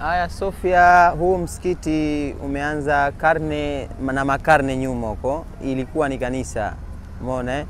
Haya, Sofia, huu msikiti umeanza karne na makarne nyuma huko, ilikuwa ni kanisa. Umeona eh?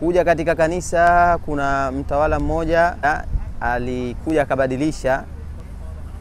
Kuja katika kanisa, kuna mtawala mmoja ah, alikuja akabadilisha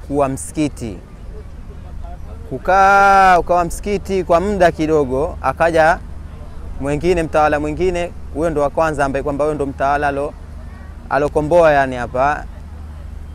kuwa msikiti, kukaa ukawa msikiti kwa muda kidogo, akaja mwingine mtawala mwingine, huyo ndo wa kwanza ambaye kwamba huyo ndo mtawala alo alokomboa yani hapa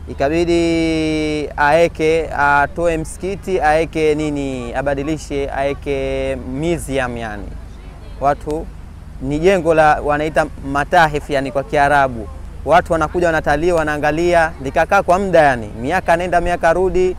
ikabidi aeke atoe msikiti aeke nini, abadilishe aeke museum, yani watu ni jengo la wanaita matahif, yani kwa Kiarabu. Watu wanakuja wanatalii, wanaangalia, likakaa kwa muda yani miaka nenda miaka rudi,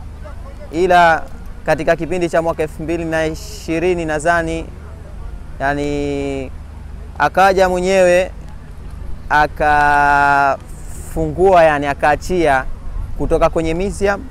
ila katika kipindi cha mwaka elfu mbili na ishirini nadhani, yani akaja mwenyewe akafungua, yani akaachia kutoka kwenye museum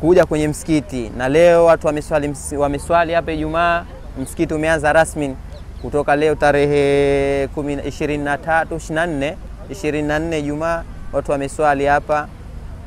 kuja kwenye msikiti, na leo watu wameswali, wameswali hapa Ijumaa. Msikiti umeanza rasmi kutoka leo tarehe 23 24 24 Ijumaa, watu wameswali hapa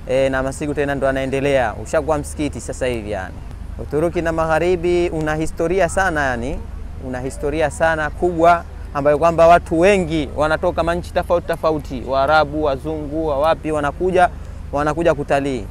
e, na masiku tena ndo anaendelea, ushakuwa msikiti sasa hivi. Yani Uturuki na Magharibi una historia sana, yani una historia sana kubwa ambayo kwamba watu wengi wanatoka manchi tofauti tofauti, Waarabu, wazungu, wa wapi wanakuja wanakuja kutalii,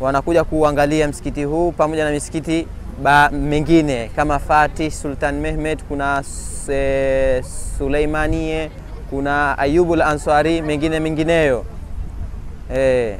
wanakuja kuangalia msikiti huu pamoja na misikiti ba mengine kama Fatih, Sultan Mehmed, kuna e, Suleimanie, kuna Ayubul Ansari, mengine mengineyo e.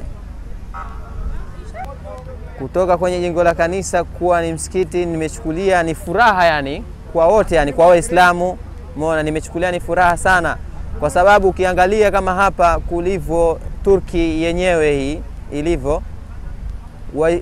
Kutoka kwenye jengo la kanisa kuwa ni msikiti nimechukulia ni furaha yani kwa wote yani kwa Waislamu, mona, nimechukulia ni furaha sana, kwa sababu ukiangalia kama hapa kulivyo Turki yenyewe hii ilivyo,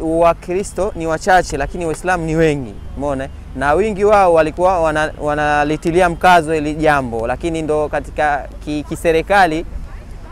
Wakristo wa ni wachache, lakini Waislamu ni wengi, umeona, na wingi wao walikuwa wanalitilia wana mkazo ili jambo, lakini ndo katika kiserikali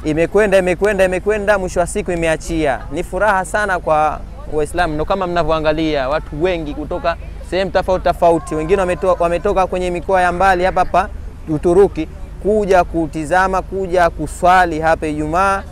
imekwenda imekwenda imekwenda, mwisho wa siku imeachia. Ni furaha sana kwa Waislamu, ndo kama mnavyoangalia watu wengi kutoka sehemu tofauti tofauti, wengine wametoka, wametoka kwenye mikoa ya mbali hapa hapa Uturuki kuja kutizama, kuja kuswali hapa Ijumaa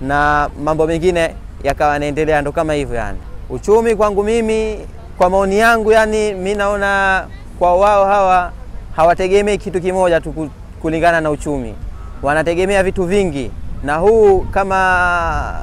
na mambo mengine yakawa yanaendelea, ndo kama hivyo yani. Uchumi kwangu mimi, kwa maoni yangu, yani mi naona kwa wao hawa hawategemei kitu kimoja tu kulingana na uchumi, wanategemea vitu vingi, na huu kama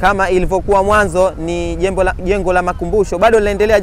kama ilivyokuwa mwanzo ni jengo la, jengo la makumbusho bado linaendelea,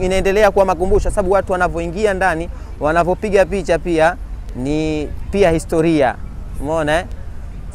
inaendelea kuwa makumbusho, sababu watu wanavyoingia ndani, wanavyopiga picha pia ni pia historia, umeona eh?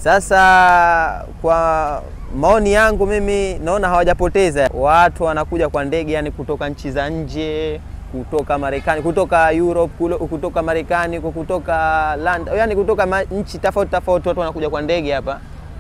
Sasa kwa maoni yangu mimi naona hawajapoteza. Watu wanakuja kwa ndege, yani kutoka nchi za nje, kutoka Marekani, kutoka Europe, kutoka Marekani, kutoka London, yani kutoka nchi tofauti tofauti, watu wanakuja kwa ndege hapa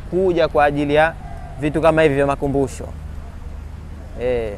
kuja kwa ajili ya vitu kama hivi vya makumbusho eh.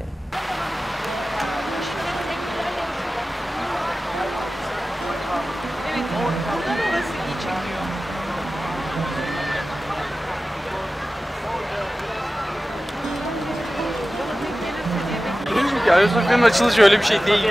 Ki Ayasofya'nın açılışı öyle bir şey değil.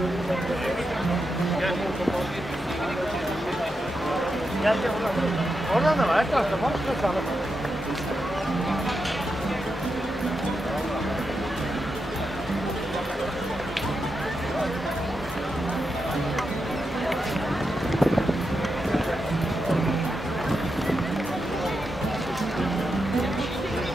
Gel gel oradan. Oradan da var. Her tarafta var. Şurada sağlam.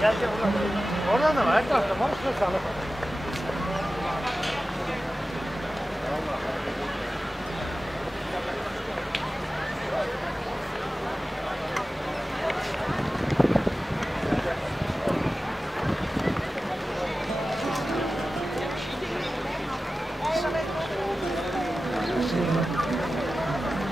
Gel gel buradan. Oradan da var. Her tarafta var. Şurası anlatmadım.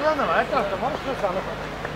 Hola, no, esta, tomamos sus salas.